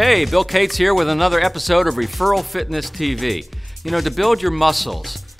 Hey, Bill Cates here with another episode of Referral Fitness TV. You know, to build your muscles,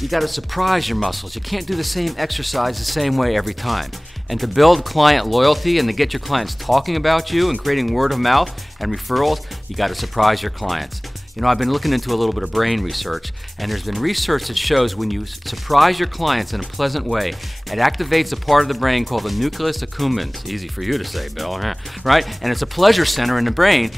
you got to surprise your muscles. You can't do the same exercise the same way every time. And to build client loyalty and to get your clients talking about you and creating word of mouth and referrals, you got to surprise your clients. You know, I've been looking into a little bit of brain research, and there's been research that shows when you surprise your clients in a pleasant way, it activates a part of the brain called the nucleus accumbens. Easy for you to say, Bill, right? And it's a pleasure center in the brain,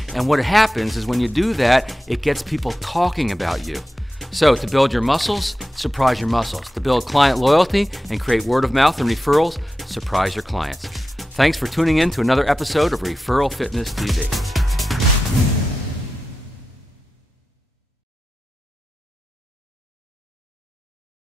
and what happens is when you do that, it gets people talking about you. So, to build your muscles, surprise your muscles. To build client loyalty and create word of mouth and referrals, surprise your clients. Thanks for tuning in to another episode of Referral Fitness TV.